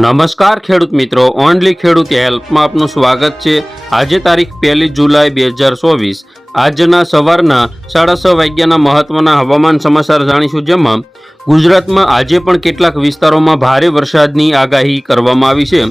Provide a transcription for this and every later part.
નમસ્કાર ખેડૂત મિત્રો, ઓનલી ખેડૂત હેલ્પમાં આપનું સ્વાગત છે. આજે તારીખ પહેલી જુલાઈ બે હજાર ચોવીસ. આજના સવારના સાડા છ વાગ્યાના મહત્વના હવામાન સમાચાર જાણીશું જેમાં ગુજરાતમાં આજે પણ કેટલાક વિસ્તારોમાં ભારે વરસાદની આગાહી કરવામાં આવી છે.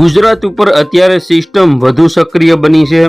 ગુજરાત ઉપર અત્યારે સિસ્ટમ વધુ સક્રિય બની છે.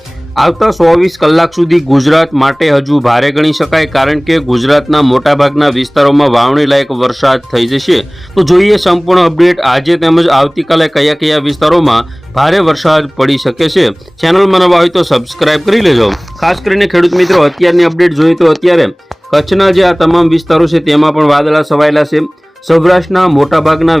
આવતા ચોવીસ કલાક સુધી ગુજરાત માટે હજુ ભારે ગણી શકાય કારણ કે ગુજરાતના મોટાભાગના વિસ્તારોમાં વાવણી લાયક વરસાદ થઈ જશે. તો જોઈએ સંપૂર્ણ અપડેટ. આજે તેમજ આવતીકાલે કયા કયા વિસ્તારોમાં ભારે વરસાદ પડી શકે છે. ચેનલમાં નવા હોય તો સબસ્ક્રાઇબ કરી લેજો. ખાસ કરીને ખેડૂત મિત્રો, અત્યારની અપડેટ જોઈએ તો અત્યારે કચ્છના જે આ તમામ વિસ્તારો છે તેમાં પણ વાદળા છવાયેલા છે. સૌરાષ્ટ્રના મોટાભાગના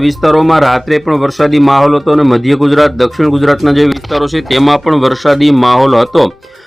વિસ્તારોમાં રાત્રે પણ વરસાદી માહોલ હતો અને મધ્ય ગુજરાત, દક્ષિણ ગુજરાતના જે વિસ્તારો છે તેમાં પણ વરસાદી માહોલ હતો.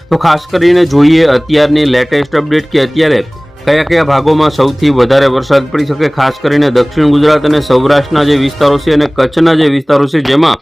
તો ખાસ કરીને જોઈએ અત્યારની લેટેસ્ટ અપડેટ કે અત્યારે કયા કયા ભાગોમાં સૌથી વધારે વરસાદ પડી શકે, ખાસ કરીને દક્ષિણ ગુજરાત અને સૌરાષ્ટ્રના જે વિસ્તારો છે અને કચ્છના જે વિસ્તારો છે જેમાં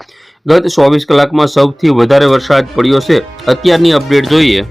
ગત ચોવીસ કલાકમાં સૌથી વધારે વરસાદ પડ્યો છે. અત્યારની અપડેટ જોઈએ.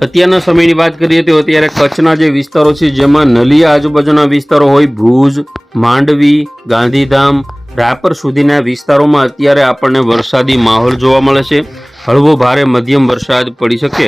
અત્યારના સમયની વાત કરીએ તો અત્યારે કચ્છના જે વિસ્તારો છે જેમાં નલિયા આજુબાજુના વિસ્તારો હોય, ભુજ માંડવી, ગાંધીધામ રાપર સુધીના વિસ્તારોમાં અત્યારે આપણને વરસાદી માહોલ જોવા મળે છે. હળવો ભારે મધ્યમ વરસાદ પડી શકે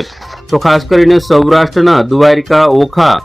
તો ખાસ કરીને સૌરાષ્ટ્રના દ્વારિકા, ઓખા,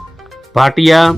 ભાટિયા,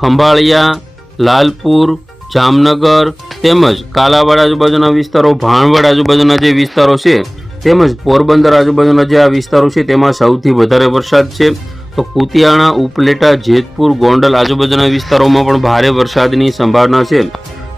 ખંભાળિયા, લાલપુર, જામનગર તેમજ કાલાવાડ આજુબાજુના વિસ્તારો, ભાણવડ આજુબાજુના જે વિસ્તારો છે તેમજ પોરબંદર આજુબાજુના જે આ વિસ્તારો છે તેમાં સૌથી વધારે વરસાદ છે. તો કુતિયાણા, ઉપલેટા, જેતપુર, ગોંડલ આજુબાજુના વિસ્તારોમાં પણ ભારે વરસાદની સંભાવના છે.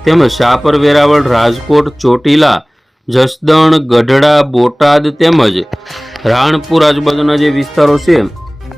તેમજ શાપર, વેરાવળ, રાજકોટ, ચોટીલા, જસદણ, ગઢડા, બોટાદ તેમજ રાણપુર આજુબાજુના જે વિસ્તારો છે,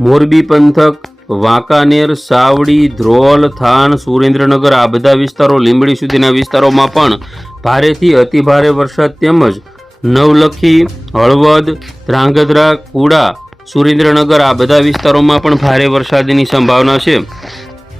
મોરબી, પંથક, વાંકાનેર, સાવડી, ધ્રોલ થાન સુરેન્દ્રનગર, આ બધા વિસ્તારો લીંબડી સુધીના વિસ્તારોમાં પણ ભારેથી અતિભારે વરસાદ તેમજ નવલખી, હળવદ, ધ્રાંગધ્રા, કુડા સુરેન્દ્રનગર આ બધા વિસ્તારોમાં પણ ભારે વરસાદની સંભાવના છે.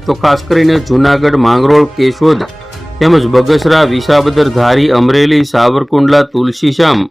તો ખાસ કરીને જૂનાગઢ, માંગરોળ, કેશોદ તેમજ બગસરા, વિસાવદર, ધારી, અમરેલી, સાવરકુંડલા તુલસીશ્યામ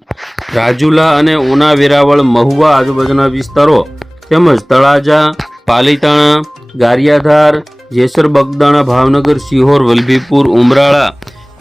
રાજુલા અને ઉના, વેરાવળ, મહુવા આજુબાજુના વિસ્તારો તેમજ તળાજા, પાલીતાણા, ગારિયાધાર, જેસર, બગદાણા, ભાવનગર સિહોર વલભીપુર, ઉમરાળા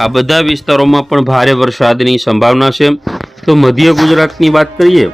આ બધા વિસ્તારોમાં પણ ભારે વરસાદની સંભાવના છે. તો મધ્ય ગુજરાતની વાત કરીએ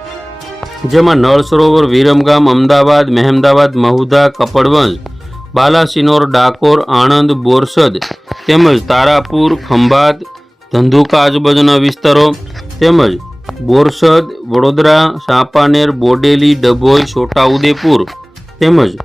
જેમાં નળ સરોવર, વિરમગામ, અમદાવાદ, મહેમદાવાદ, મહુધા, કપડવંજ, બાલાસિનોર, ડાકોર, આણંદ, બોરસદ તેમજ તારાપુર, ખંભાત, ધંધુકા આજુબાજુના વિસ્તારો તેમજ બોરસદ, વડોદરા, સાપાનેર, બોડેલી, ડભોઈ, છોટાઉદેપુર તેમજ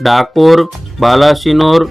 ડાકોર, બાલાસિનોર,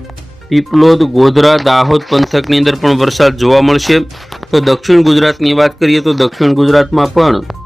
પીપલોદ, ગોધરા, દાહોદ પંથકની અંદર પણ વરસાદ જોવા મળશે. તો દક્ષિણ ગુજરાતની વાત કરીએ તો દક્ષિણ ગુજરાતમાં પણ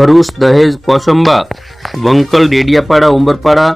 ભરૂચ, દહેજ, કોસંબા, વંકલ, ડેડિયાપાડા, ઉંબરપાડા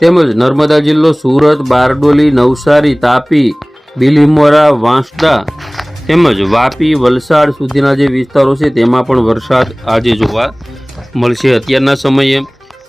તેમજ નર્મદા જિલ્લો, સુરત, બારડોલી, નવસારી, તાપી, બિલીમોરા, વાંસદા તેમજ વાપી, વલસાડ સુધીના જે વિસ્તારો છે તેમાં પણ વરસાદ આજે જોવા મળશે અત્યારના સમયે.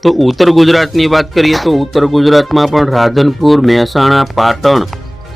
તો ઉત્તર ગુજરાતની વાત કરીએ તો ઉત્તર ગુજરાતમાં પણ રાધનપુર, મહેસાણા, પાટણ,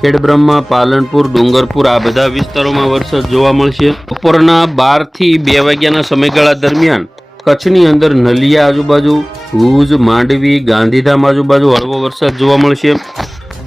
ખેડબ્રહ્મા, પાલનપુર, ડુંગરપુર આ બધા વિસ્તારોમાં વરસાદ જોવા મળશે. બપોરના બારથી બે વાગ્યાના સમયગાળા દરમિયાન કચ્છની અંદર નલિયા આજુબાજુ, ભુજ, માંડવી, ગાંધીધામ આજુબાજુ હળવો વરસાદ જોવા મળશે.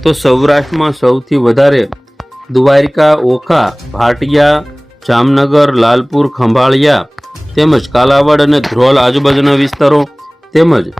તો સૌરાષ્ટ્રમાં સૌથી વધારે દ્વારિકા, ઓખા, ભાટિયા, જામનગર, લાલપુર, ખંભાળિયા તેમજ કાલાવાડ અને ધ્રોલ આજુબાજુના વિસ્તારો તેમજ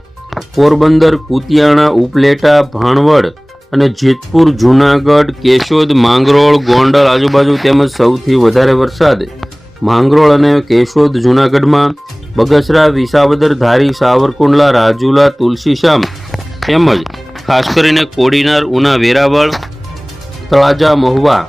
પોરબંદર, કુતિયાણા, ઉપલેટા, ભાણવડ અને જેતપુર, જૂનાગઢ, કેશોદ, માંગરોળ, ગોંડલ આજુબાજુ તેમજ સૌથી વધારે વરસાદ માંગરોળ અને કેશોદ, જૂનાગઢમાં બગસરા, વિસાવદર, ધારી, સાવરકુંડલા, રાજુલા તુલસીશ્યામ તેમજ ખાસ કરીને કોડીનાર, ઉના, વેરાવળ, તળાજા, મહુવા,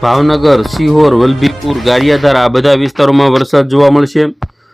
ભાવનગર, સિહોર, વલભીપુર, ગારિયાધાર આ બધા વિસ્તારોમાં વરસાદ જોવા મળશે.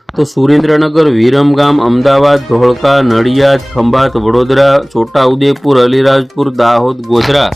તો સુરેન્દ્રનગર, વિરમગામ, અમદાવાદ, ધોળકા, નડિયાદ, ખંભાત, વડોદરા, છોટાઉદેપુર, અલીરાજપુર, દાહોદ, ગોધરા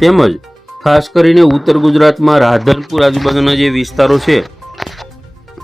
તેમજ ખાસ કરીને ઉત્તર ગુજરાતમાં રાધનપુર આજુબાજુના જે વિસ્તારો છે,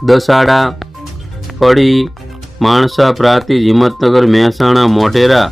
દસાડા કડી માણસા પ્રાતિજ હિંમતનગર, મહેસાણા, મોઢેરા,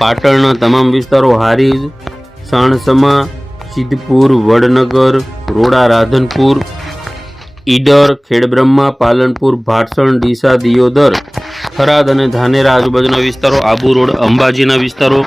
પાટણના તમામ વિસ્તારો હારીજ, સાણસમા, સિદ્ધપુર, વડનગર, રોડા, રાધનપુર, ઈડર, ખેડબ્રહ્મા, પાલનપુર, ભાટસણ, ડીસા, દિયોદર, થરાદ અને ધાનેરા આજુબાજુના વિસ્તારો, આબુ રોડ, અંબાજીના વિસ્તારો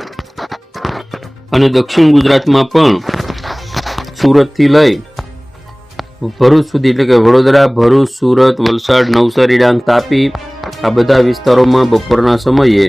અને દક્ષિણ ગુજરાતમાં પણ સુરતથી લઈ ભરૂચ સુધી, એટલે કે વડોદરા, ભરૂચ, સુરત, વલસાડ, નવસારી, ડાંગ, તાપી, આ બધા વિસ્તારોમાં બપોરના સમયે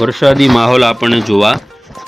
વરસાદી માહોલ આપણને જોવા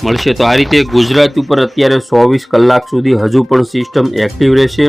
મળશે. તો આ રીતે ગુજરાત ઉપર અત્યારે ચોવીસ કલાક સુધી હજુ પણ સિસ્ટમ એક્ટિવ રહેશે.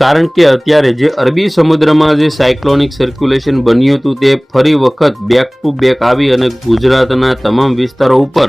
કારણ કે અત્યારે જે અરબી સમુદ્રમાં જે સાયક્લોનિક સર્ક્યુલેશન બન્યું હતું, તે ફરી વખત બેક ટુ બેક આવી અને ગુજરાતના તમામ વિસ્તારો ઉપર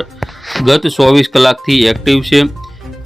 ગત ચોવીસ કલાકથી એક્ટિવ છે.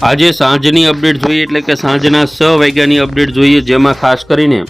આજે સાંજની અપડેટ જોઈએ એટલે કે સાંજના છ વાગ્યાની અપડેટ જોઈએ, જેમાં ખાસ કરીને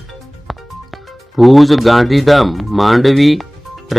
ભુજ, ગાંધીધામ, માંડવી,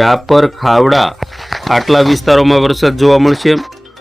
રાપર, ખાવડા આટલા વિસ્તારોમાં વરસાદ જોવા મળશે.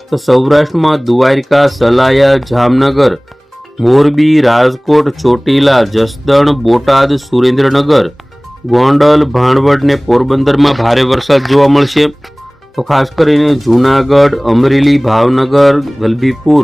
તો સૌરાષ્ટ્રમાં દ્વારકા, સલાયા, જામનગર, મોરબી, રાજકોટ, ચોટીલા, જસદણ, બોટાદ, સુરેન્દ્રનગર, ગોંડલ, ભાણવડ ને પોરબંદરમાં ભારે વરસાદ જોવા મળશે. તો ખાસ કરીને જૂનાગઢ, અમરેલી, ભાવનગર વલભીપુર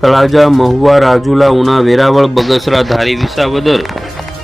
તળાજા, મહુવા, રાજુલા, ઉના, વેરાવળ, બગસરા, ધારી, વિસાવદર,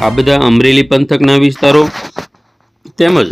આ બધા અમરેલી પંથકના વિસ્તારો. તેમજ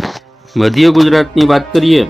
મધ્ય ગુજરાતની વાત કરીએ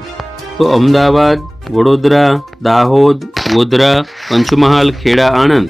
તો અમદાવાદ, વડોદરા, દાહોદ, ગોધરા, પંચમહાલ, ખેડા, આણંદ,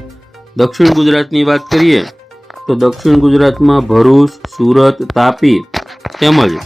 દક્ષિણ ગુજરાતની વાત કરીએ તો દક્ષિણ ગુજરાતમાં ભરૂચ, સુરત, તાપી તેમજ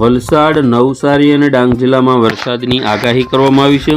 વલસાડ, નવસારી અને ડાંગ જિલ્લામાં વરસાદની આગાહી કરવામાં આવી છે.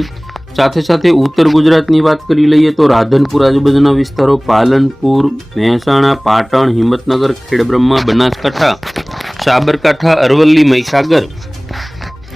સાથે સાથે ઉત્તર ગુજરાતની વાત કરી લઈએ તો રાધનપુર આજુબાજુના વિસ્તારો પાલનપુર, મહેસાણા, પાટણ, હિંમતનગર, ખેડબ્રહ્મા, બનાસકાંઠા, સાબરકાંઠા, અરવલ્લી, મહીસાગર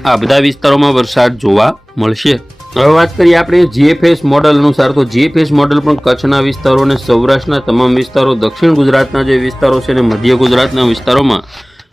આ બધા વિસ્તારોમાં વરસાદ જોવા મળશે. હવે વાત કરીએ આપણે જીએફએસ મોડલ અનુસાર તો જીએફએસ મોડલ પણ કચ્છના વિસ્તારો અને સૌરાષ્ટ્રના તમામ વિસ્તારો, દક્ષિણ ગુજરાતના જે વિસ્તારો છે અને મધ્ય ગુજરાતના વિસ્તારોમાં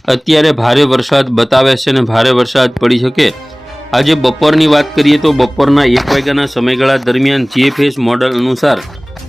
અત્યારે ભારે વરસાદ બતાવે છે અને ભારે વરસાદ પડી શકે આજે બપોરની વાત કરીએ તો બપોરના એક વાગ્યાના સમયગાળા દરમિયાન જીએફએસ મોડલ અનુસાર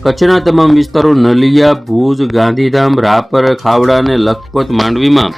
કચ્છના તમામ વિસ્તારો નલિયા, ભુજ, ગાંધીધામ, રાપર, ખાવડા અને લખપત માંડવીમાં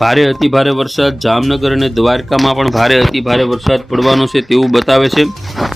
ભારે અતિભારે વરસાદ, જામનગર અને દ્વારકામાં પણ ભારે અતિભારે વરસાદ પડવાનો છે તેવું બતાવે છે.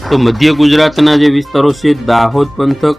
તો મધ્ય ગુજરાતના જે વિસ્તારો છે, દાહોદ પંથક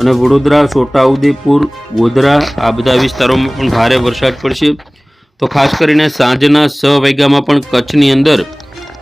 અને વડોદરા, છોટાઉદેપુર, ગોધરા, આ બધા વિસ્તારોમાં પણ ભારે વરસાદ પડશે. તો ખાસ કરીને સાંજના છ વાગ્યામાં પણ કચ્છની અંદર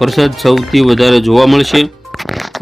વરસાદ સૌથી વધારે જોવા મળશે.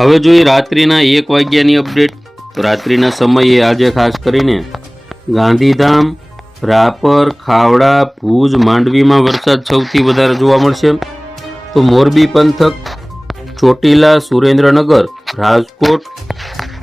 હવે જોઈએ રાત્રિના એક વાગ્યાની અપડેટ. તો રાત્રિના સમયે આજે ખાસ કરીને ગાંધીધામ, રાપર, ખાવડા, ભુજ, માંડવીમાં વરસાદ સૌથી વધારે જોવા મળશે. તો મોરબી પંથક, ચોટીલા, સુરેન્દ્રનગર, રાજકોટ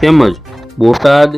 તેમજ બોટાદ,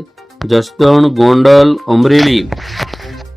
જસદણ, ગોંડલ, અમરેલી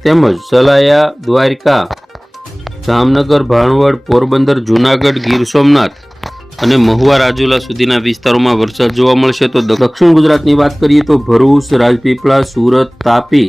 તેમજ સલાયા, દ્વારકા જામનગર, ભાણવડ, પોરબંદર, જૂનાગઢ, ગીર સોમનાથ અને મહુવા રાજુલા સુધીના વિસ્તારોમાં વરસાદ જોવા મળશે તો દક્ષિણ ગુજરાતની વાત કરીએ તો ભરૂચ, રાજપીપળા, સુરત, તાપી,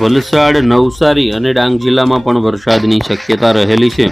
વલસાડ, નવસારી અને ડાંગ જિલ્લામાં પણ વરસાદની શક્યતા રહેલી છે.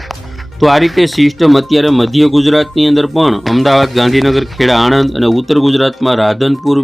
તો આ રીતે સિસ્ટમ અત્યારે મધ્ય ગુજરાતની અંદર પણ અમદાવાદ, ગાંધીનગર, ખેડા, આણંદ અને ઉત્તર ગુજરાતમાં રાધનપુર,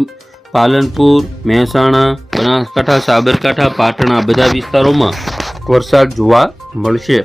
પાલનપુર, મહેસાણા, બનાસકાંઠા, સાબરકાંઠા, પાટણ આ બધા વિસ્તારોમાં વરસાદ જોવા મળશે.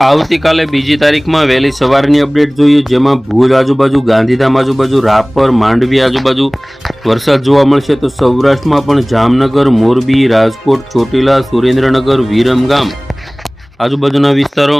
આવતીકાલે બીજી તારીખમાં વહેલી સવારની અપડેટ જોઈએ, જેમાં ભુજ આજુબાજુ, ગાંધીધામ આજુબાજુ, રાપર, માંડવી આજુબાજુ વરસાદ જોવા મળશે તો સૌરાષ્ટ્રમાં પણ જામનગર, મોરબી, રાજકોટ, ચોટીલા, સુરેન્દ્રનગર, વિરમગામ આજુબાજુના વિસ્તારો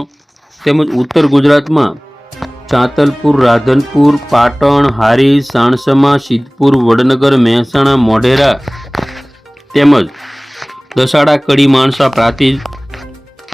તેમજ ઉત્તર ગુજરાતમાં ચાંતલપુર, રાધનપુર, પાટણ, હારી, સાણસમા, સિદ્ધપુર, વડનગર, મહેસાણા, મોઢેરા તેમજ દસાડા, કડી, માણસા, પ્રાતિજ,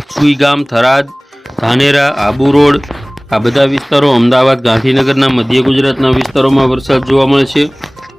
સુઈગામ, થરાદ ધાનેરા, આબુ રોડ, આ બધા વિસ્તારો અમદાવાદ, ગાંધીનગરના મધ્ય ગુજરાતના વિસ્તારોમાં વરસાદ જોવા મળે છે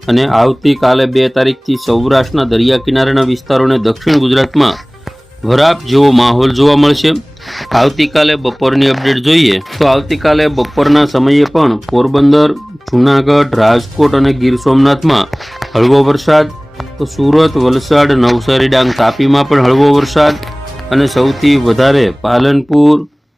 અને આવતીકાલે બે તારીખથી સૌરાષ્ટ્રના દરિયા કિનારાના વિસ્તારોને દક્ષિણ ગુજરાતમાં વરાપ જેવો માહોલ જોવા મળશે. આવતીકાલે બપોરની અપડેટ જોઈએ તો આવતીકાલે બપોરના સમયે પણ પોરબંદર, જૂનાગઢ, રાજકોટ અને ગીર સોમનાથમાં હળવો વરસાદ, તો સુરત, વલસાડ, નવસારી, ડાંગ તાપીમાં પણ હળવો વરસાદ અને સૌથી વધારે પાલનપુર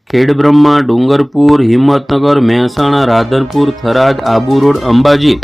ખેડબ્રહ્મા, ડુંગરપુર, હિંમતનગર, મહેસાણા, રાધનપુર, થરાદ, આબુ રોડ, અંબાજી.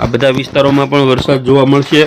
આ બધા વિસ્તારોમાં પણ વરસાદ જોવા મળશે.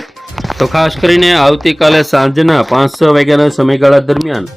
તો ખાસ કરીને આવતીકાલે સાંજના પાંચ છ વાગ્યાના સમયગાળા દરમિયાન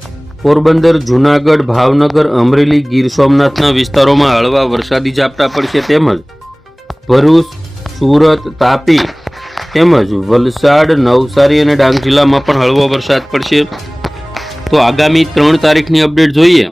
પોરબંદર, જૂનાગઢ, ભાવનગર, અમરેલી, ગીર સોમનાથના વિસ્તારોમાં હળવા વરસાદી ઝાપટા પડશે તેમજ ભરૂચ, સુરત, તાપી તેમજ વલસાડ, નવસારી અને ડાંગ જિલ્લામાં પણ હળવો વરસાદ પડશે. તો આગામી ત્રણ તારીખની અપડેટ જોઈએ.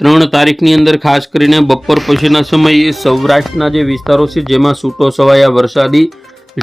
ત્રણ તારીખની અંદર ખાસ કરીને બપોર પછીના સમયે સૌરાષ્ટ્રના જે વિસ્તારો છે, જેમાં છૂટો છવાયા વરસાદી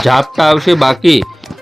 ઝાપટા આવશે. બાકી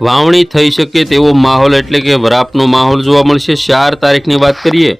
વાવણી થઈ શકે તેવો માહોલ એટલે કે વરાપનો માહોલ જોવા મળશે. ચાર તારીખની વાત કરીએ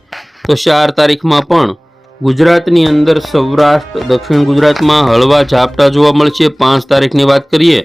તો ચાર તારીખમાં પણ ગુજરાતની અંદર સૌરાષ્ટ્ર, દક્ષિણ ગુજરાતમાં હળવા ઝાપટા જોવા મળશે. પાંચ તારીખની વાત કરીએ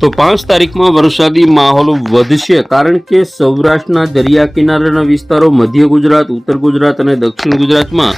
તો પાંચ તારીખમાં વરસાદી માહોલ વધશે કારણ કે સૌરાષ્ટ્રના દરિયા કિનારાના વિસ્તારો મધ્ય ગુજરાત, ઉત્તર ગુજરાત અને દક્ષિણ ગુજરાતમાં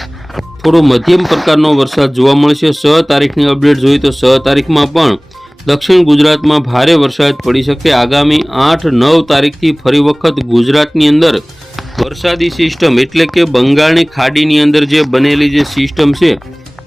થોડો મધ્યમ પ્રકારનો વરસાદ જોવા મળશે. છ તારીખની અપડેટ જોઈએ તો છ તારીખમાં પણ દક્ષિણ ગુજરાતમાં ભારે વરસાદ પડી શકે. આગામી આઠ, નવ તારીખથી ફરી વખત ગુજરાતની અંદર વરસાદી સિસ્ટમ એટલે કે બંગાળની ખાડીની અંદર જે બનેલી જે સિસ્ટમ છે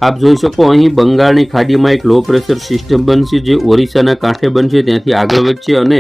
આપ જોઈ શકો, અહીં બંગાળની ખાડીમાં એક લો પ્રેશર સિસ્ટમ બનશે જે ઓરિસ્સાના કાંઠે બનશે, ત્યાંથી આગળ વધશે અને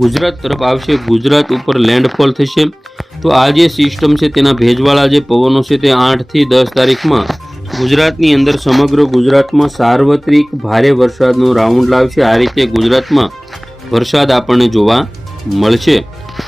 ગુજરાત તરફ આવશે. ગુજરાત ઉપર લેન્ડફોલ થશે. તો આ જે સિસ્ટમ છે, તેના ભેજવાળા જે પવનો છે, તે આઠથી દસ તારીખમાં ગુજરાતની અંદર સમગ્ર ગુજરાતમાં સાર્વત્રિક ભારે વરસાદનો રાઉન્ડ લાવશે. આ રીતે ગુજરાતમાં વરસાદ આપણને જોવા મળશે.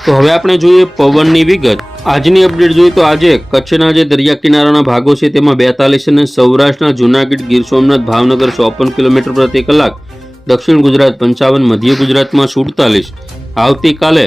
તો હવે આપણે જોઈએ પવનની વિગત. આજની અપડેટ જોઈએ તો આજે કચ્છના જે દરિયા કિનારાના ભાગો છે, તેમાં બેતાલીસ અને સૌરાષ્ટ્રના જુનાગઢ, ગીર સોમનાથ, ભાવનગર ચોપન કિલોમીટર પ્રતિ કલાક, દક્ષિણ ગુજરાત પંચાવન, મધ્ય ગુજરાતમાં સુડતાલીસ. આવતીકાલે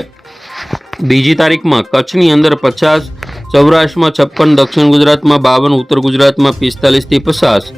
બીજી તારીખમાં કચ્છની અંદર પચાસ, સૌરાષ્ટ્રમાં છપ્પન, દક્ષિણ ગુજરાતમાં બાવન, ઉત્તર ગુજરાતમાં પિસ્તાલીસથી પચાસ.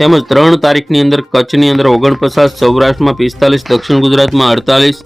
તેમજ ત્રણ તારીખની અંદર કચ્છની અંદર ઓગણપચાસ, સૌરાષ્ટ્રમાં પિસ્તાલીસ, દક્ષિણ ગુજરાતમાં અડતાલીસ.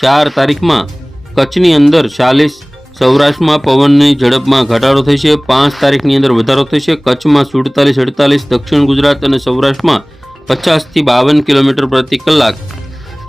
ચાર તારીખમાં કચ્છની અંદર ચાલીસ સૌરાષ્ટ્રમાં પવનની ઝડપમાં ઘટાડો થશે. પાંચ તારીખની અંદર વધારો થશે. કચ્છમાં સુડતાલીસ, અડતાલીસ, દક્ષિણ ગુજરાત અને સૌરાષ્ટ્રમાં પચાસથી બાવન કિલોમીટર પ્રતિ કલાક.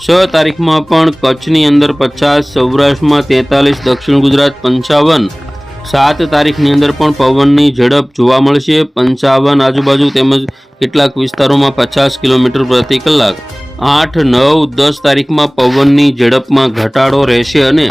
છ તારીખમાં પણ કચ્છની અંદર પચાસ, સૌરાષ્ટ્રમાં તેતાલીસ, દક્ષિણ ગુજરાત પંચાવન. સાત તારીખની અંદર પણ પવનની ઝડપ જોવા મળશે. પંચાવન આજુબાજુ તેમજ કેટલાક વિસ્તારોમાં પચાસ કિલોમીટર પ્રતિ કલાક. આઠ, નવ, દસ તારીખમાં પવનની ઝડપમાં ઘટાડો રહેશે અને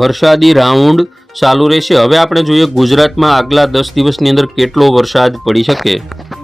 વરસાદી રાઉન્ડ ચાલુ રહેશે. હવે આપણે જોઈએ ગુજરાતમાં આગલા દસ દિવસની અંદર કેટલો વરસાદ પડી શકે.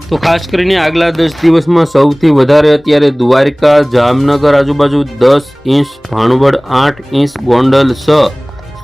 તો ખાસ કરીને આગલા દસ દિવસમાં સૌથી વધારે અત્યારે દ્વારકા, જામનગર, આજુબાજુ દસ ઇંચ, ભાણવડ આઠ ઇંચ, ગોંડલ છ,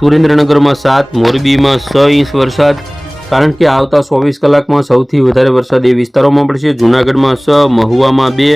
સુરેન્દ્રનગરમાં સાત, મોરબીમાં છ ઇંચ વરસાદ. કારણ કે આવતા ચોવીસ કલાકમાં સૌથી વધારે વરસાદ એ વિસ્તારોમાં પડશે. જૂનાગઢમાં છ, મહુવામાં બે,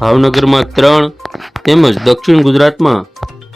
ભાવનગરમાં ત્રણ, તેમજ દક્ષિણ ગુજરાતમાં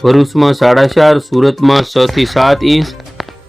ભરૂચમાં સાડા ચાર, સુરતમાં છ થી સાત ઇંચ.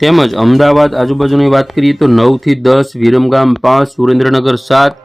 તેમજ અમદાવાદ આજુબાજુની વાત કરીએ તો નવથી દસ, વિરમગામ પાંચ, સુરેન્દ્રનગર સાત.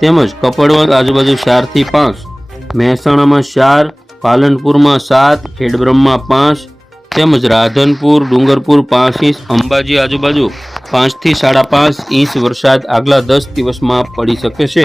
તેમજ કપડવંત આજુબાજુ ચારથી પાંચ. મહેસાણામાં ચાર, પાલનપુરમાં સાત, ખેડબ્રહ્મમાં પાંચ. તેમજ રાધનપુર, ડુંગરપુર પાંચ ઇંચ, અંબાજી આજુબાજુ પાંચથી સાડા પાંચ ઇંચ વરસાદ આગલા દસ દિવસમાં પડી શકે છે.